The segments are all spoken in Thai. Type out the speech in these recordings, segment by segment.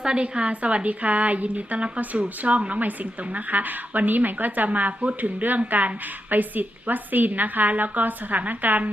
สวัสดีค่ะ สวัสดีค่ะ ยินดีต้อนรับเข้าสู่ช่องน้องใหม่สิงตงนะคะ วันนี้ใหม่ก็จะมาพูดถึงเรื่องการไปสิทธิ์วัคซีนนะคะ แล้วก็สถานการณ์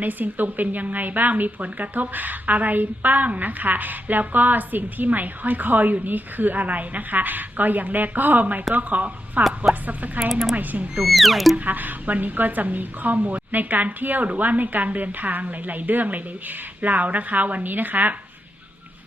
ในสิงตงเป็นยังไงบ้าง มีผลกระทบอะไรบ้างนะคะ แล้วก็สิ่งที่ใหม่ห้อยคออยู่นี่คืออะไรนะคะ ก็อย่างแรกก็ใหม่ก็ขอฝากกด subscribe ให้น้องใหม่สิงตงด้วยนะคะ วันนี้ก็จะมีข้อมูลในการเที่ยวหรือว่าในการเดินทางหลาย ๆ เรื่องหลายๆราวนะคะ วันนี้นะคะ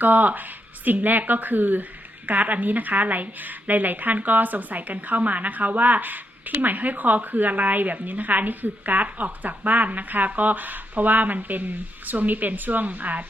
ก็ สิ่งแรกก็คือการ์ดอันนี้นะคะหลายหลายท่านก็สงสัยกันเข้ามานะคะว่าที่หมายห้อยคอคืออะไรแบบนี้นะคะนนี่คือการ์ดออกจากบ้านนะคะ ก็เพราะว่ามันเป็นช่วงนี้เป็นช่วง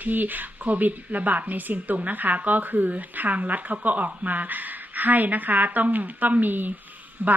ที่โควิดระบาดในเชียงตุงนะคะ ก็คือทางรัฐเขาก็ออกมาให้นะคะต้องต้องมีใบ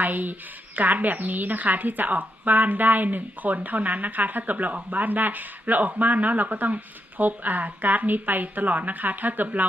การ์ดแบบนี้นะคะ ที่จะออกบ้านได้หนึ่งคนเท่านั้นนะคะ ถ้าเกิดเราออกบ้านได้ เราออกบ้านเนาะเราก็ต้อง พกอ่าการ์ดนี้ไปตลอดนะคะ ถ้าเกิดเรา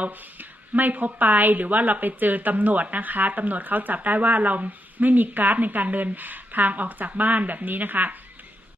ไม่พบไปหรือว่าเราไปเจอตำรวจนะคะตำรวจเขาจับได้ว่าเราไม่มีการ์ดในการเดินทางออกจากบ้านแบบนี้นะคะ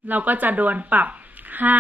เราก็จะโดนปรับห้า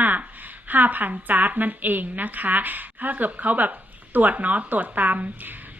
ห้าพันจาร์ดนั่นเองนะคะ ถ้าเกิดเขาแบบตรวจเนาะตรวจตาม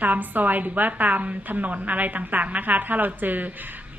ตามซอยหรือว่าตามถนนอะไรต่างๆนะคะ ถ้าเราเจอ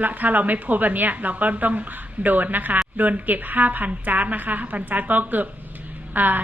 ละถ้าเราไม่พบอันเนี้ยเราก็ต้องโดนนะคะ โดนเก็บ 5,000จาร์ดนะคะ 5,000จาร์ดก็เกือบ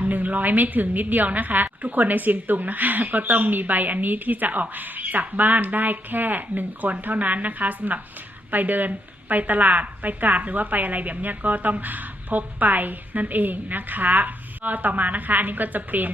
หนึ่งร้อยไม่ถึงนิดเดียวนะคะ ทุกคนในเชียงตุงนะคะ ก็ต้องมีใบอันนี้ที่จะออกจากบ้านได้แค่หนึ่งคนเท่านั้นนะคะสำหรับไปเดินไปตลาดไปกาดหรือว่าไปอะไรแบบเนี้ยก็ต้องพกไปนั่นเองนะคะก็ต่อมานะคะ อันนี้ก็จะเป็น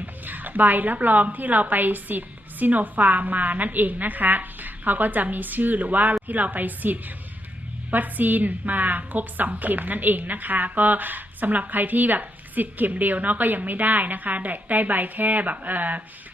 ใบรับรองที่เราไปสิทธิ์ซิโนฟาร์มมานั่นเองนะคะเขาก็จะมีชื่อหรือว่าที่เราไปสิทธิ์วัคซีนมาครบ 2 เข็มนั่นเองนะคะ ก็สำหรับใครที่แบบ สิทธิ์เข็มเดียวเนาะก็ยังไม่ได้นะคะได้ได้ใบแค่แบบเออ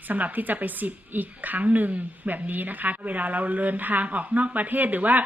สำหรับที่จะไปสิทธิ์อีกครั้งหนึ่งแบบนี้นะคะ เวลาเราเดินทางออกนอกประเทศหรือว่า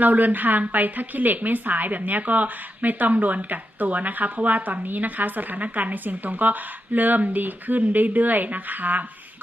เราเดินทางไปทักขิเหล็กไม่สายแบบนี้ก็ไม่ต้องโดนกักตัวนะคะ เพราะว่าตอนนี้นะคะสถานการณ์ในเชียงตงก็เริ่มดีขึ้นเรื่อยๆนะคะ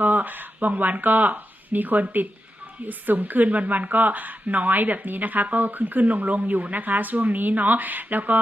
ก็บางวันก็มีคนติดสูงขึ้นวันๆก็น้อยแบบนี้นะคะ ก็ขึ้นขึ้นลงลงๆอยู่นะคะ ช่วงนี้เนาะแล้วก็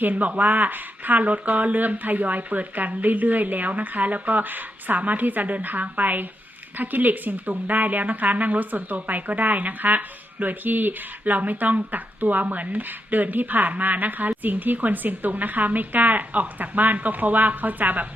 เห็นบอกว่าท่ารถก็เริ่มทยอยเปิดกันเรื่อยๆ แล้วนะคะ แล้วก็สามารถที่จะเดินทางไปทักขิเหล็กเชียงตุงได้แล้วนะคะ นั่งรถส่วนตัวไปก็ได้นะคะ โดยที่เราไม่ต้องกักตัวเหมือนเดินที่ผ่านมานะคะ สิ่งที่คนเชียงตุงนะคะ ไม่กล้าออกจากบ้านก็เพราะว่าเขาจะแบบ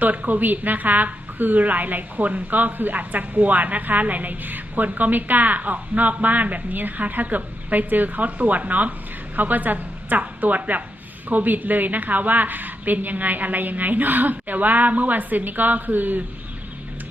ตรวจโควิดนะคะ คือหลายๆ คนก็คืออาจจะกลัวนะคะ หลายๆ คนก็ไม่กล้าออกนอกบ้านแบบนี้นะคะ ถ้าเกิดไปเจอเขาตรวจเนาะเขาก็จะจับตรวจแบบ โควิดเลยนะคะว่าเป็นยังไงอะไรยังไงเนาะแต่ว่าเมื่อวันซืนนี้ก็คือ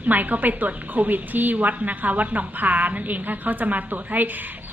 หมายก็ไปตรวจโควิดที่วัดนะคะ วัดหนองผานั่นเองค่ะเขาจะมาตรวจให้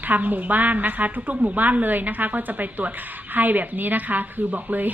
ทางหมู่บ้านนะคะ ทุกๆ หมู่บ้านเลยนะคะ ก็จะไปตรวจให้แบบนี้นะคะ คือบอกเลย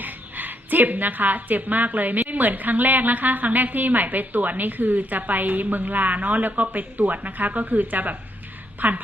เจ็บนะคะ เจ็บมากเลยไม่เหมือนครั้งแรกนะคะ ครั้งแรกที่ใหม่ไปตรวจนี่คือจะไปเมืองลาเนาะแล้วก็ไปตรวจนะคะ ก็คือจะแบบ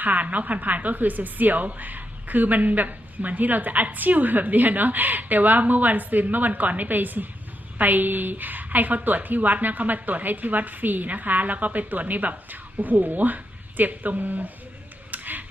ผ่านๆเนาะผ่านๆก็คือเสียวๆคือมันแบบ เหมือนที่เราจะอัดชิวแบบเนี้ยเนาะแต่ว่าเมื่อวันซืนเมื่อวันก่อนได้ไปสิไปให้เขาตรวจที่วัดนะเขามาตรวจให้ที่วัดฟรีนะคะ แล้วก็ไปตรวจนี่แบบโอ้โหเจ็บตรง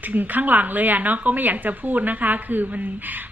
ถึงข้างหลังเลยอะ่ะเนาะก็ไม่อยากจะพูดนะคะ คือมัน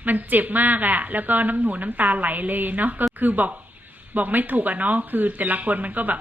มันเจ็บมากอะ่ะ แล้วก็น้ำหูน้ำตาไหลเลยเนาะก็คือบอกบอกไม่ถูกอะเนาะคือแต่ละคนมันก็แบบ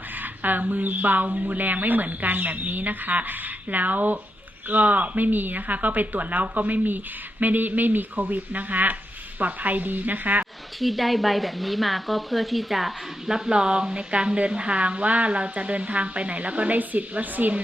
มือเบามือแรงไม่เหมือนกันแบบนี้นะคะ แล้ว ก็ไม่มีนะคะ ก็ไปตรวจแล้วก็ไม่มีไม่ได้ไม่มีโควิดนะคะ ปลอดภัยดีนะคะ ที่ได้ใบแบบนี้มาก็เพื่อที่จะรับรองในการเดินทางว่าเราจะเดินทางไปไหน แล้วก็ได้สิทธิ์วัคซีน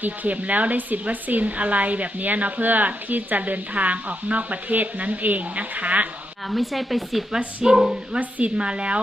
กี่เข็มแล้วได้สิทธิ์วัคซีนอะไรแบบนี้นะเพื่อที่จะเดินทางออกนอกประเทศนั่นเองนะคะไม่ใช่ไปสิทธิ์วัคซีนวัคซีนมาแล้ว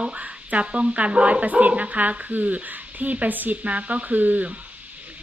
จะป้องกันร้อยเปอร์เซ็นต์นะคะ คือที่ไปฉีดมาก็คือ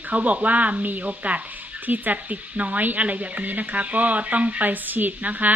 เขาบอกว่ามีโอกาส ที่จะติดน้อยอะไรแบบนี้นะคะ ก็ต้องไปฉีดนะคะ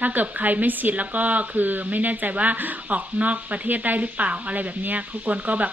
ถ้าเกิดใครไม่ฉีดแล้วก็คือไม่แน่ใจว่าออกนอกประเทศได้หรือเปล่าอะไรแบบนี้ทุกคนก็แบบ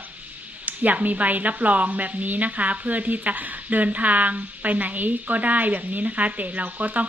อยากมีใบรับรองแบบนี้นะคะ เพื่อที่จะเดินทางไปไหนก็ได้แบบนี้นะคะ แต่เราก็ต้อง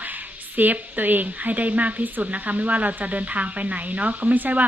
ฟตัวเองให้ได้มากที่สุดนะคะ ไม่ว่าเราจะเดินทางไปไหนเนาะก็ไม่ใช่ว่า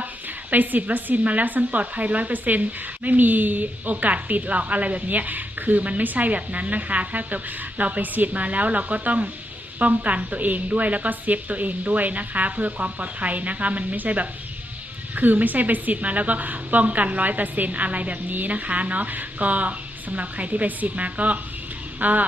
ไปฉีดวัคซีนมาแล้วฉันปลอดภัยร้อยเปอร์เซ็นไม่มีโอกาสติดหรอกอะไรแบบนี้คือมันไม่ใช่แบบนั้นนะคะ ถ้าเกิดเราไปฉีดมาแล้วเราก็ต้องป้องกันตัวเองด้วยแล้วก็เซฟตัวเองด้วยนะคะ เพื่อความปลอดภัยนะคะ มันไม่ใช่แบบคือไม่ใช่ไปสิทธิ์มาแล้วก็ป้องกันร้อยเปอร์เซ็นอะไรแบบนี้นะคะเนาะก็สำหรับใครที่ไปฉีดมาก็เอ่อ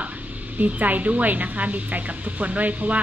ดีใจด้วยนะคะ ดีใจกับทุกคนด้วย เพราะว่า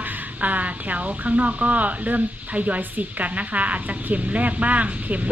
แถวข้างนอกก็เริ่มทยอยฉีดกันนะคะ อาจจะเข็มแรกบ้าง เข็ม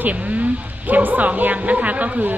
เข็มเข็มสองยังนะคะ ก็คือ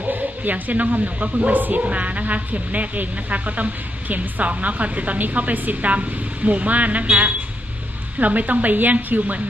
อย่างเช่นน้องหอมหนูก็เพิ่งไปฉีดมานะคะ เข็มแรกเองนะคะ ก็ต้องเข็มสองเนาะแต่ตอนนี้เข้าไปฉีดตามหมู่บ้านนะคะ เราไม่ต้องไปแย่งคิวเหมือน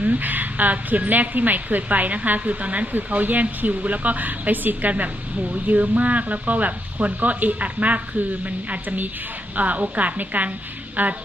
เอเข็มแรกที่ใหม่เคยไปนะคะ คือตอนนั้นคือเขาแย่งคิว แล้วก็ไปฉีดกันแบบโหเยอะมาก แล้วก็แบบคนก็เออัดมากคือมันอาจจะมีอโอกาสในการ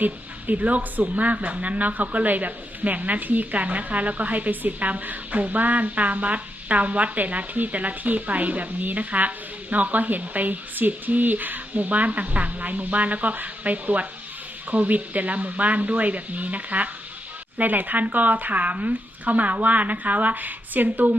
ติดติดโรคสูงมากแบบนั้นเนาะเขาก็เลยแบบแบ่งหน้าที่กันนะคะ แล้วก็ให้ไปฉีดตามหมู่บ้านตามวัดตามวัดแต่ละที่แต่ละที่ไปแบบนี้นะคะเนาะก็เห็นไปฉีดที่หมู่บ้านต่างๆ หลายหมู่บ้านแล้วก็ไปตรวจโควิด แต่ละหมู่บ้านด้วยแบบนี้นะคะ หลาย ๆ ท่านก็ถามเข้ามาว่านะคะว่าเชียงตุง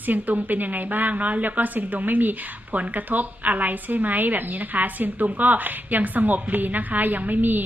เชียงตุงเป็นยังไงบ้างเนาะแล้วก็เชียงตุงไม่มีผลกระทบอะไรใช่ไหมแบบนี้นะคะเชียงตุงก็ยังสงบดีนะคะ ยังไม่มี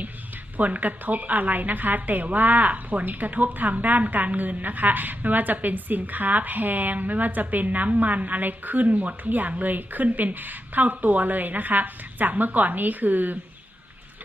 ผลกระทบอะไรนะคะ แต่ว่าผลกระทบทางด้านการเงินนะคะ ไม่ว่าจะเป็นสินค้าแพง ไม่ว่าจะเป็นน้ำมันอะไรขึ้นหมดทุกอย่างเลยขึ้นเป็นเท่าตัวเลยนะคะ จากเมื่อก่อนนี้คือ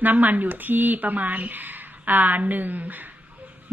น้ำมันอยู่ที่ประมาณอ่าหนึ่ง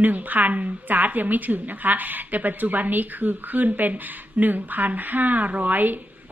หนึ่งพันจาร์ดยังไม่ถึงนะคะ แต่ปัจจุบันนี้คือขึ้นเป็นหนึ่งพันห้าร้อย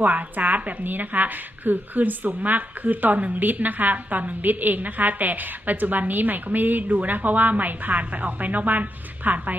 กว่าจาร์ดแบบนี้นะคะ คือขึ้นสูงมากคือต่อหนึ่งลิตรนะคะต่อหนึ่งลิตรเองนะคะ แต่ปัจจุบันนี้ใหม่ก็ไม่ได้ดูนะ เพราะว่าใหม่ผ่านไปออกไปนอกบ้านผ่านไป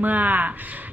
เมื่อ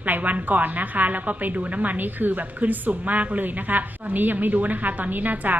หลายวันก่อนนะคะ แล้วก็ไปดูน้ำมันนี่คือแบบขึ้นสูงมากเลยนะคะ ตอนนี้ยังไม่รู้นะคะ ตอนนี้น่าจะ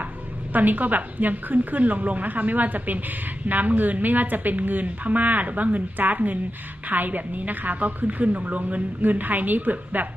ตอนนี้ก็แบบยังขึ้นขึ้นลงลงนะคะ ไม่ว่าจะเป็นน้ำเงิน ไม่ว่าจะเป็นเงินพม่าหรือว่าเงินจาร์ดเงินไทยแบบนี้นะคะ ก็ขึ้นขึ้นลงลงเงินเงินไทยนี่แบบแบบ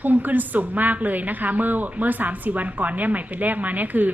พุ่งขึ้นสูงมากเลยนะคะ เมื่อเมื่อสามสี่วันก่อนเนี่ยใหม่ไปแลกมาเนี่ยคือ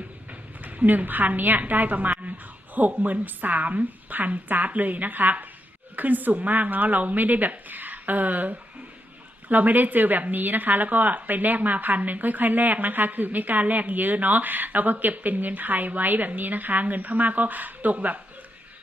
หนึ่งพันเนี้ยได้ประมาณหกหมื่นสามพันจาร์ดเลยนะคะ ขึ้นสูงมากเนาะเราไม่ได้แบบเออ เราไม่ได้เจอแบบนี้นะคะ แล้วก็ไปแลกมาพันหนึ่งค่อยๆแลกนะคะ คือไม่กล้าแลกเยอะเนาะเราก็เก็บเป็นเงินไทยไว้แบบนี้นะคะ เงินพม่าก็ตกแบบ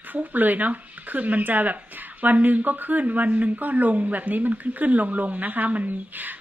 ฟุบเลยเนาะคือมันจะแบบวันหนึ่งก็ขึ้นวันหนึ่งก็ลงแบบนี้มันขึ้นขึ้นลงลงนะคะ มัน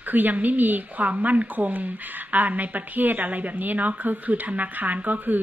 คือยังไม่มีความมั่นคงในประเทศอะไรแบบนี้เนาะก็คือธนาคารก็คือ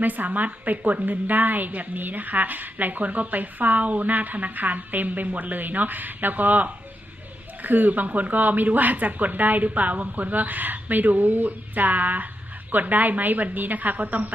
ไม่สามารถไปกดเงินได้แบบนี้นะคะ หลายคนก็ไปเฝ้าหน้าธนาคารเต็มไปหมดเลยเนาะแล้วก็ คือบางคนก็ไม่รู้ว่าจะกดได้หรือเปล่า บางคนก็ไม่รู้จะกดได้ไหมวันนี้นะคะ ก็ต้องไป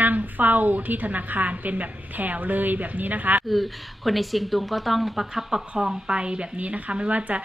นั่งเฝ้าที่ธนาคารเป็นแบบแถวเลยแบบนี้นะคะ คือคนในเชียงตุงก็ต้องประคับประคองไปแบบนี้นะคะ ไม่ว่าจะ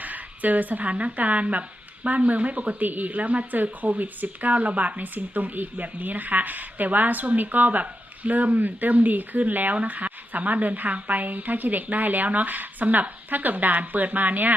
เจอสถานการณ์แบบบ้านเมืองไม่ปกติอีก แล้วมาเจอโควิด -19 ระบาดในเชียงตุงอีกแบบนี้นะคะ แต่ว่าช่วงนี้ก็แบบเริ่มเริ่มดีขึ้นแล้วนะคะ สามารถเดินทางไปท่าขี้เหล็กได้แล้วเนาะสำหรับถ้าเกิดด่านเปิดมาเนี่ย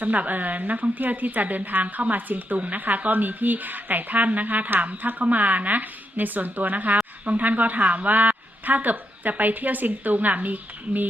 สำหรับเอ่อนักท่องเที่ยวที่จะเดินทางเข้ามาเชียงตุงนะคะ ก็มีพี่หลายท่านนะคะ ถามถ้าเข้ามานะ ในส่วนตัวนะคะบางท่านก็ถามว่าถ้าเกิดจะไปเที่ยวเชียงตุงอะมีมี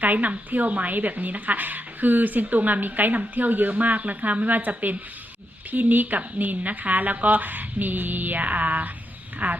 ไกด์นำเที่ยวไหมแบบนี้นะคะ คือเชียงตุงอะมีไกด์นำเที่ยวเยอะมากนะคะ ไม่ว่าจะเป็นพี่นิกกับนินนะคะ แล้วก็มีอ่า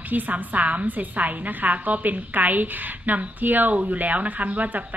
พี่สามสามใสๆนะคะ ก็เป็นไกด์นำเที่ยวอยู่แล้วนะคะไม่ว่าจะไป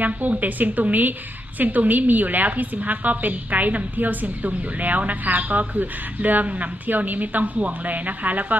ย่างกุ้งแต่เชียงตุงนี้เชียงตุงนี้มีอยู่แล้วพี่สิมฮักก็เป็นไกด์นำเที่ยวเชียงตุงอยู่แล้วนะคะ ก็คือเรื่องนำเที่ยวนี้ไม่ต้องห่วงเลยนะคะ แล้วก็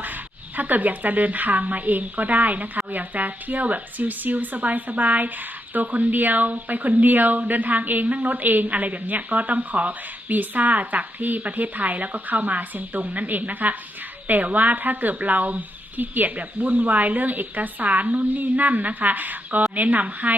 ถ้าเกิดอยากจะเดินทางมาเองก็ได้นะคะ อยากจะเที่ยวแบบชิลๆสบายๆ ตัวคนเดียวไปคนเดียวเดินทางเองนั่งรถเองอะไรแบบนี้ก็ต้องขอวีซ่าจากที่ประเทศไทยแล้วก็เข้ามาเชียงตุงนั่นเองนะคะ แต่ว่าถ้าเกิดเราขี้เกียจแบบวุ่นวายเรื่องเอกสารนู่นนี่นั่นนะคะ ก็แนะนำให้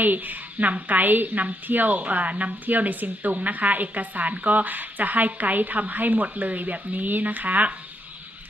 นำไกด์นำเที่ยวเอ่อนำเที่ยวในเชียงตุงนะคะ เอกสารก็จะให้ไกด์ทำให้หมดเลยแบบนี้นะคะ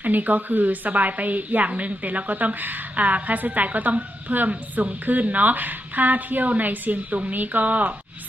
อันนี้ก็คือสบายไปอย่างหนึ่งแต่เราก็ต้องอค่าใช้จ่ายก็ต้องเพิ่มสูงขึ้นเนาะถ้าเที่ยวในเชียงตุงนี้ก็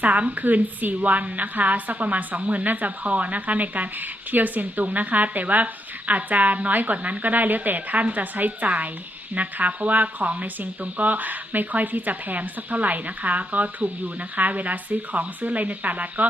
3 คืน 4 วันนะคะ สักประมาณ 20,000 น่าจะพอนะคะ ในการเที่ยวเชียงตุงนะคะ แต่ว่าอาจจะน้อยกว่านั้นก็ได้แล้วแต่ท่านจะใช้จ่ายนะคะ เพราะว่าของในเชียงตุงก็ไม่ค่อยที่จะแพงสักเท่าไหร่นะคะ ก็ถูกอยู่นะคะ เวลาซื้อของซื้ออะไรในตลาดก็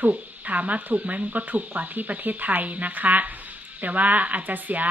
ถูกถามว่าถูกไหมมันก็ถูกกว่าที่ประเทศไทยนะคะ แต่ว่าอาจจะเสีย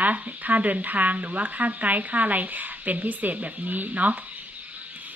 ค่าเดินทางหรือว่าค่าไกด์ค่าอะไรเป็นพิเศษแบบนี้เนาะ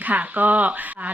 ค่ะ ก็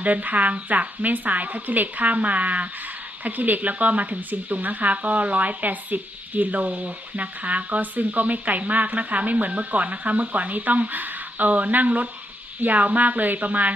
เดินทางจากแม่สายทักกิเหล็กข้ามาท่าขี้เหล็กแล้วก็มาถึงสิงตุงนะคะ ก็180กิโลนะคะ ก็ซึ่งก็ไม่ไกลมากนะคะ ไม่เหมือนเมื่อก่อนนะคะ เมื่อก่อนนี้ต้องเออนั่งรถยาวมากเลยประมาณ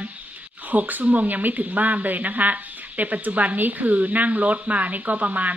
6ชั่วโมงยังไม่ถึงบ้านเลยนะคะ แต่ปัจจุบันนี้คือนั่งรถมานี่ก็ประมาณ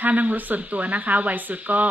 ถ้านั่งรถส่วนตัวนะคะไวสุดก็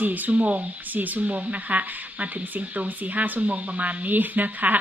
4 ชั่วโมง 4 ชั่วโมงนะคะ มาถึงสิงตุง4 5 ชั่วโมงประมาณนี้นะคะ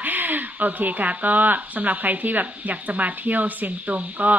โอเคค่ะ ก็สำหรับใครที่แบบอยากจะมาเที่ยวเสียงตุงก็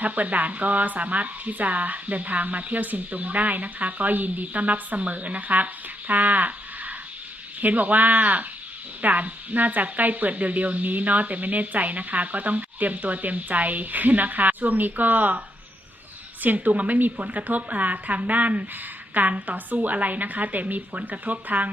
ถ้าเปิดด่านก็สามารถที่จะเดินทางมาเที่ยวเสียงตุงได้นะคะ ก็ยินดีต้อนรับเสมอนะคะ ถ้าเห็นบอกว่าด่านน่าจะใกล้เปิดเร็วๆนี้เนาะแต่ไม่แน่ใจนะคะ ก็ต้องเตรียมตัวเตรียมใจนะคะ ช่วงนี้ก็เสียงตุงอะไม่มีผลกระทบทางด้าน การต่อสู้อะไรนะคะ แต่มีผลกระทบทาง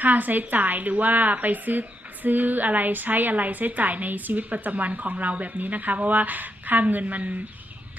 ค่าใช้จ่ายหรือว่าไปซื้อซื้ออะไรใช้อะไรใช้จ่ายในชีวิตประจำวันของเราแบบนี้นะคะ เพราะว่าค่าเงินมัน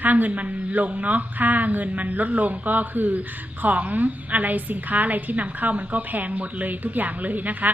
ค่าเงินมันลงเนาะค่าเงินมันลดลงก็คือของอะไรสินค้าอะไรที่นำเข้ามันก็แพงหมดเลยทุกอย่างเลยนะคะ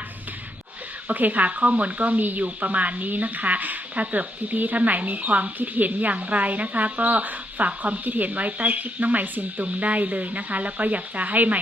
โอเคค่ะ ข้อมูลก็มีอยู่ประมาณนี้นะคะ ถ้าเกิดพี่ๆท่านไหนมีความคิดเห็นอย่างไรนะคะ ก็ฝากความคิดเห็นไว้ใต้คลิปน้องใหม่ซิมตุงได้เลยนะคะ แล้วก็อยากจะให้ใหม่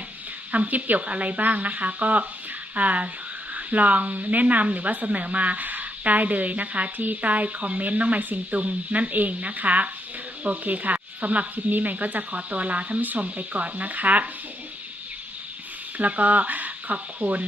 ทำคลิปเกี่ยวกับอะไรบ้างนะคะ ก็ลองแนะนำหรือว่าเสนอมาได้เลยนะคะ ที่ใต้คอมเมนต์น้องใหม่ซิงตุงนั่นเองนะคะ โอเคค่ะสำหรับคลิปนี้ใหม่ก็จะขอตัวลาท่านผู้ชมไปก่อนนะคะ แล้วก็ขอบคุณ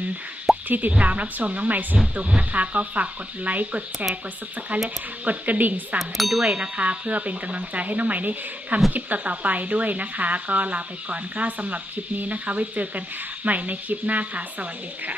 ที่ติดตามรับชมน้องใหม่สิงตุงนะคะ ก็ฝากกดไลค์กดแชร์กด subscribe และกดกระดิ่งสั่นให้ด้วยนะคะ เพื่อเป็นกำลังใจให้น้องใหม่ได้ทำคลิปต่อๆไปด้วยนะคะ ก็ลาไปก่อนค่ะสำหรับคลิปนี้นะคะ ไว้เจอกันใหม่ในคลิปหน้าค่ะ สวัสดีค่ะ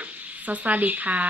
สวัสดีค่ะ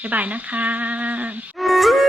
บ๊ายบายนะคะ